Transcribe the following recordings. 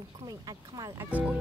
ងក្មេងអាចខ្មៅអាចស្អុយ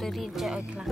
ទៅរៀនចេះឲ្យខ្លះ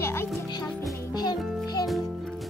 ចេះឲ្យចេះហើយហេហេ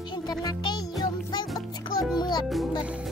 ហេតាណាគេយំទៅបិទស្គត់មឿតបិទ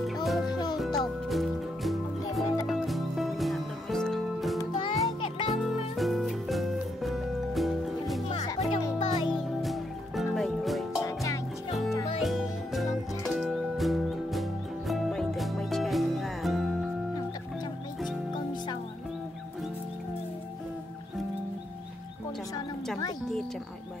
ទៀតចាំឲ្យបី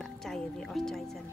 ដាក់ចៃឲ្យវាអស់ចៃសិន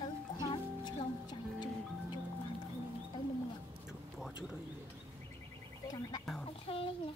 ទៅខ្វល់ឆ្លងចៃជុំជុំខ្វល់ខ្លួនទៅមើលជុំពណ៌ជួយឲ្យវាចាំដាក់ខាងនេះណា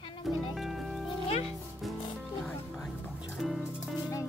ខាងនោះមានអីនេះណាបាយបាយបងចៃនេះ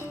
Hey!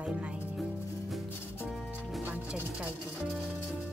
ដីណៃខ្ញុំបានចេញចៃទៅ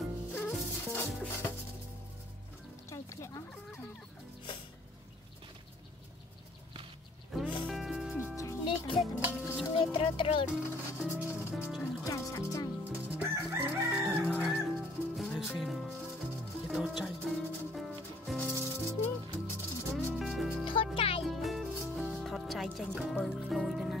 ចៃចេញកំពើលួយទៅណា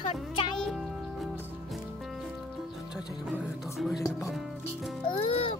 ហត់ចៃចៃចេញកំពើតោះលួយចេញកំពើអឺ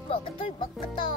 បកតុយបកតោ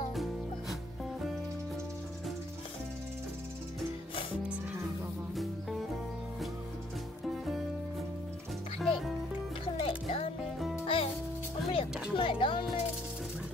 ឆ្លើយដល់នេះ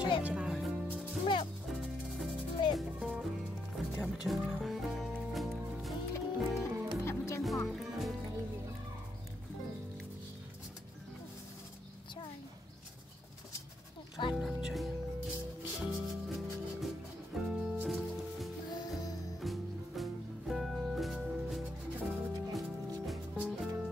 ឆ្លើយឆ្លើយម្រាបម្រាបចាំចាំ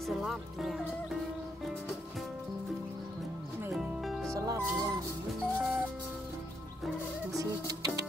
It's a lot of them. Maybe. It's a lot of them. You see?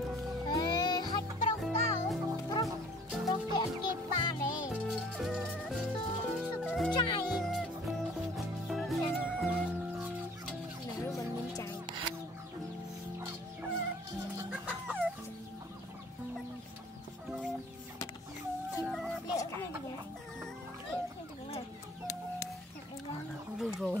Google.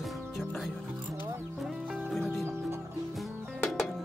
ទៅចាប់ដៃបាទពេលនេះ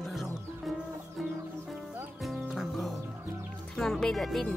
ពេលរត់តាមកោតាមបេឡាឌីន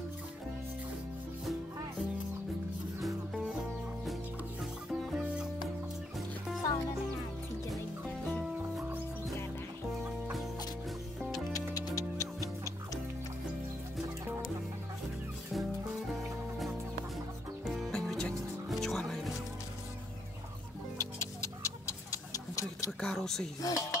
para o.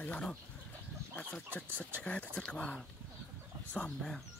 Milano. That's a, that's a, that's a, that's a, that's a, that's a,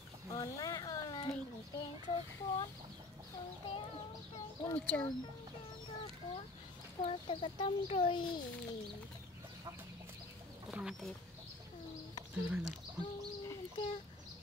គាត់អូនជើងគាត់ទៅកតំរុយត្រង់ទៀតនេះឡើយណាទៅ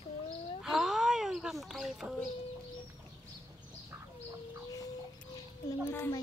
ជួយហើយអើយកំតៃអើយនឹងថ្មី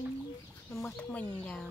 ល្មើសថ្មិញយ៉ាង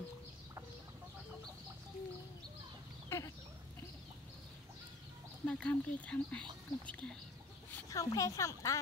មកខំគេខំអាយគុំឆ្កែ ខំគេខំដៃ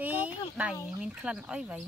អីដៃមានក្លិនអុយវៃ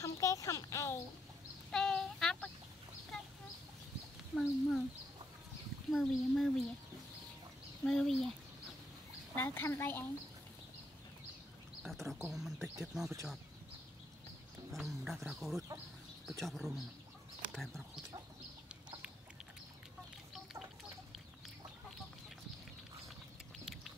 ខំគេខំឯងទេអាប់មើលមើលមើលវាមើលវាមើលវាដល់ខំដៃឯងដាក់ត្រកោមិនតិចទៀតមកបញ្ចប់រំដាក់ត្រកោរួចបញ្ចប់រំតែត្រកោទៀត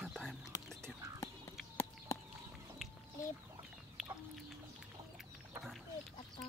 ចាតែមកតិចទៀត រៀបរៀបអតា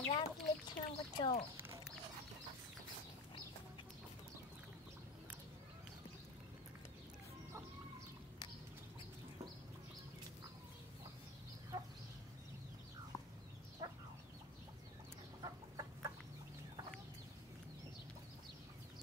ពុតអារ៉ាលេខឆ្នាំកញ្ចក់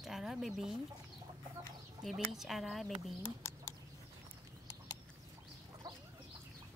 ឆ្អែតហើយ baby baby ឆ្អែតហើយ baby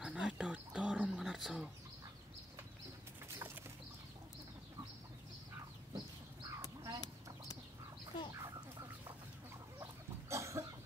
អានហើយតតរំកណាត់សោ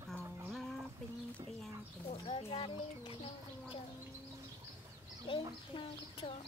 អោណាពេញពីង ពេញពុតពីអារ៉ាងលេខឆ្នាំកញ្ចក់លេខឆ្នាំកញ្ចក់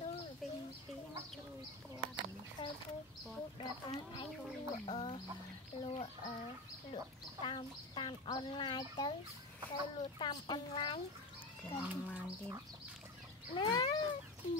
ទៅពេញពីងជួយពាត់ទៅពុតពុតដល់តាមឯងលក់អឺលក់អឺលក់តាមតាមអនឡាញទៅទៅលក់តាមអនឡាញអនឡាញទៀត ណា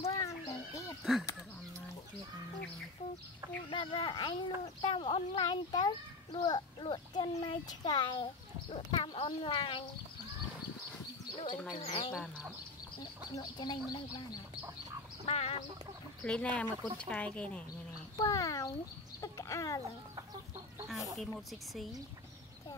បានទៅទៀតអនឡាញទៀតអនឡាញពូពូដល់អញលក់តាមអនឡាញទៅលក់លក់ចំណៃឆ្កែលក់តាមអនឡាញលក់ចំណៃនេះបានអត់លក់ចំណៃមនុស្សបានអត់បានលីណាមកគុនឆ្កែគេនេះនេះនេះបាវទឹកក្អាលអាចគេមុតស៊ីស៊ីចា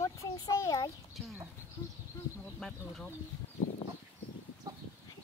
មុតសិងស៊ីអើយចាមុតបែបអឺរ៉ុប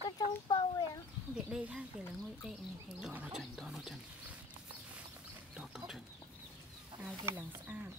ក៏ចង់ពោវាវាដេកហើយវាឡើងងុយដេកនេះគេតនោះចាញ់តនោះចាញ់តតចាញ់អាចវាឡើងស្អាត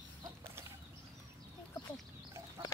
ក៏ពុក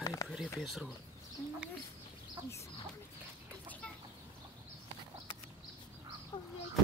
រៀបរៀបវាស្រួលពុកវាខ្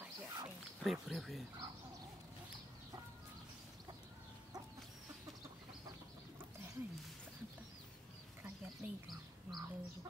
លាចវាដេករៀបរៀបវា តែហើយស្អាត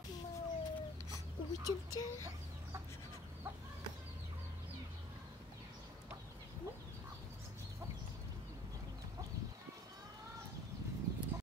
ខ្